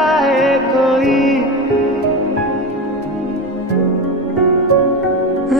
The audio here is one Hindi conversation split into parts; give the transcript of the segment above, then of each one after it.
आए कोई।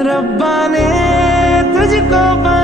रब्बा ने तुझको बना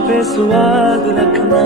पे स्वाद रखना।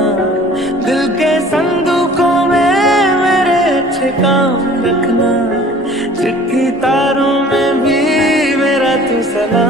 दिल के संदूकों में मेरे अच्छे काम रखना। चिट्ठी तारों में भी मेरा तू सलाम।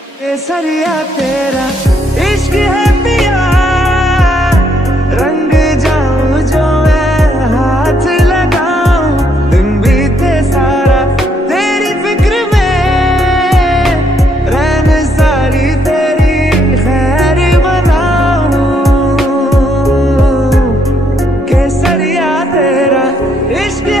It's good.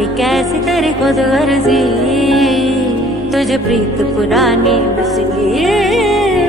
मेरी कैसी तेरी खुद अर्जी तुझे प्रीत पुरानी मुझकी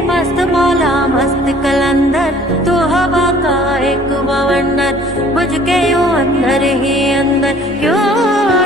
मस्त मौला, मस्त कलंदर, तू हवा का एक बवंडर। मुझके यूँ अंदर ही अंदर क्यों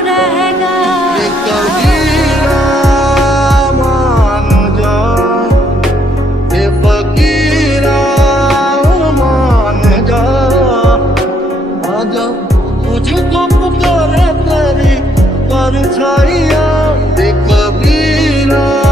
रहेगा? मुझको पुकारे तेरी परछाइयाँ कभी ना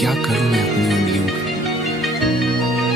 क्या करूँ मैं अपनी उंगलियों का?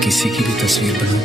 किसी की भी तस्वीर बनाऊँ?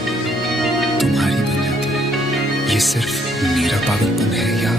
तुम्हारी बन जाती ये सिर्फ़ मेरा पागलपन है या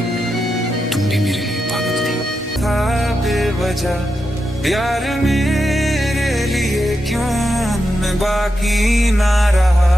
तुमने मेरे लिए पागल था बेवजह, प्यार मेरे लिए क्यों मैं बाकी ना रहा?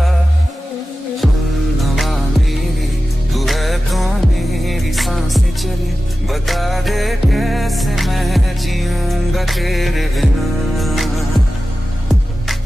तू है तो मेरी साँसें चली। बता दे कैसे मैं जीऊँगा तेरे बिना।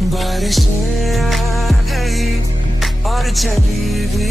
बारिशें आ गई और चली भी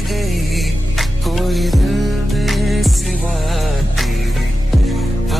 गई। कोई दिल में सिवा तेरे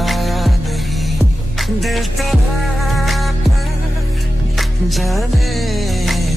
आया नहीं। दिल तो जाने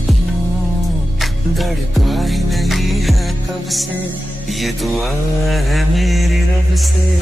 क्यों? धड़का ही नहीं है कब से। ये दुआ है मेरी रब से।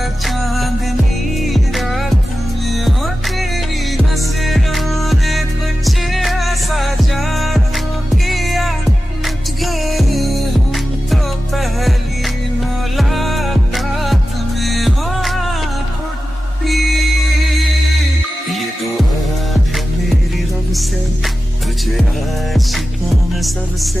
सबसे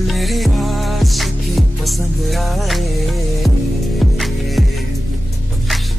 मेरी आशिकी पसंद आए।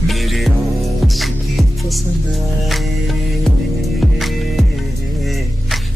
मेरी आशिकी पसंद आए।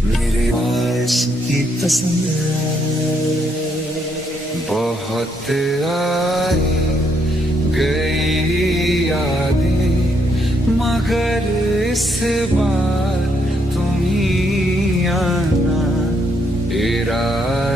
मेरी आशिकी पसंद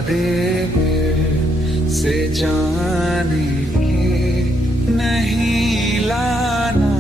फिर से जाने के नहीं लाना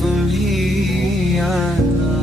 तुम ही आना।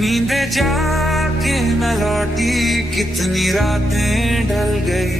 नींद जाके न लौटी कितनी रातें ढल गई।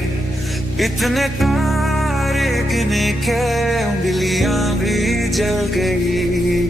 इतने तारे गिने के, उंगलियाँ भी जल गई।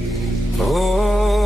ओ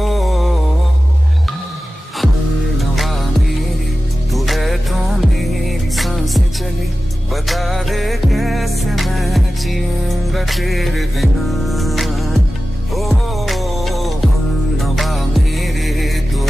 बता दे कैसे मैं जीऊँगा तेरे बिना? ओ हम नवा मेरे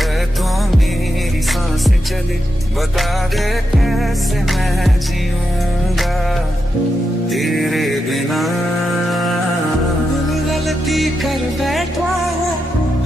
है तो मेरी साँसें चली। बता दे कैसे मैं जीऊँगा तेरे बिना? गलती कर बैठा है,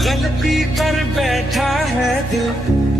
गलती कर बैठा है दिल।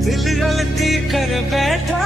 दिल गलती कर बैठा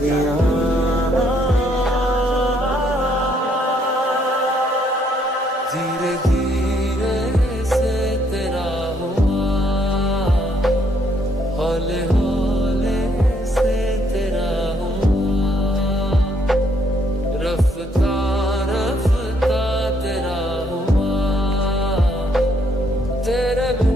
The are.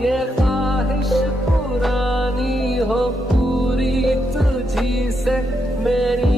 ये ख्वाहिश पुरानी हो पूरी तुझी से मेरी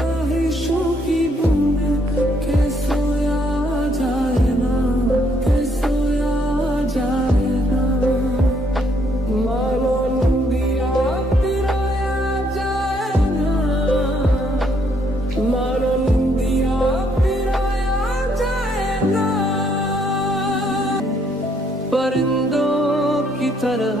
परिंदों की तरह,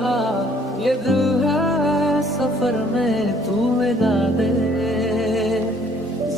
ये दिल है सफ़र में तू मिला दे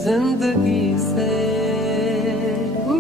ज़िंदगी से।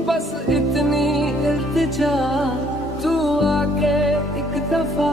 बस इतनी इल्तिजा, तू आके एक दफ़ा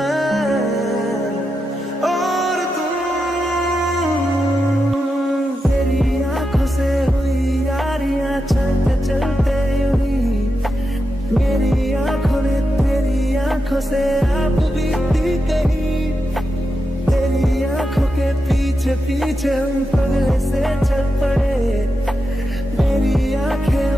पीछे हम से चल पड़े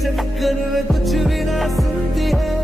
चक्कर में कुछ भी ना सुनती है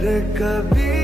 रे कभी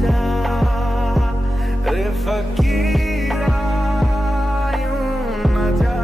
जा रे फकीरा यूँ न जा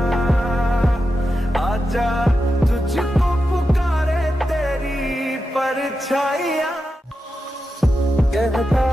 पुकारे तेरी परछाइया कहता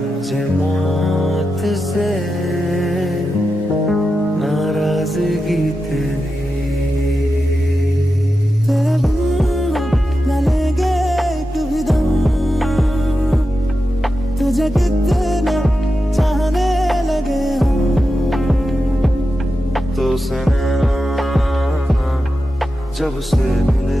तुझसे मिले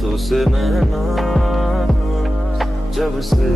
तो तुझसे नैना जब से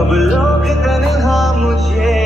अब लोग तनहा मुझे